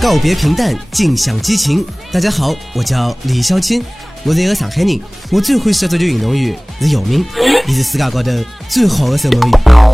告别平淡，尽享激情。大家好，我叫李小钦，我是一个上海人。我最欢喜的足球运动员是姚明，也是世界高头最好的守门员。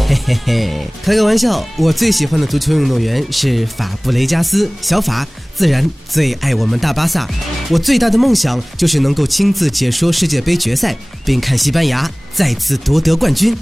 嘿嘿嘿，开个玩笑，我最喜欢的足球运动员是法布雷加斯，小法，自然最爱我们大巴萨。我最大的梦想就是能够亲自解说世界杯决赛，并看西班牙再次夺得冠军。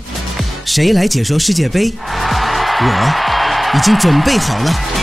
谁来解说世界杯？我已经准备好了。